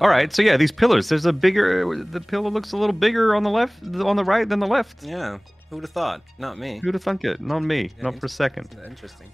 All right, so yeah, these pillars. There's a bigger. The pillar looks a little bigger on the left, on the right than the left. Yeah. Who would have thought? Not me. Who'd have thunk it? Not me. Yeah, Not for a second. Interesting.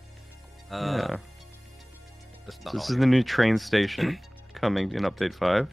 yeah. Uh, So this is the new train station coming in update five.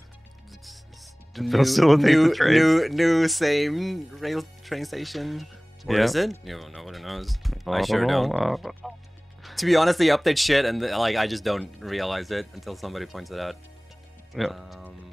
It's- it's To new, facilitate the new, new, new same rail train station. Or Yeah. is it? You don't know what it knows. I I sure don't. Uh, To be honest, they update shit, and like I just don't realize it until somebody points it out. Yeah. Um,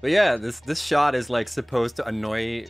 but yeah, this this shot is like supposed to annoy,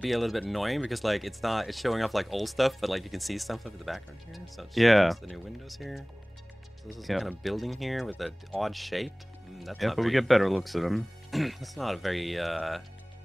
be a little bit annoying because like it's not, it's showing off like old stuff, but like you can see some stuff in the background here. So it's Yeah. the new windows here. So this is Yeah. kind of building here with an odd shape. Mm, that's yeah, but we get better looks at them. That's not a very uh,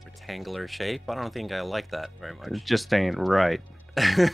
rectangular shape. I don't think I like that very much. It just ain't right.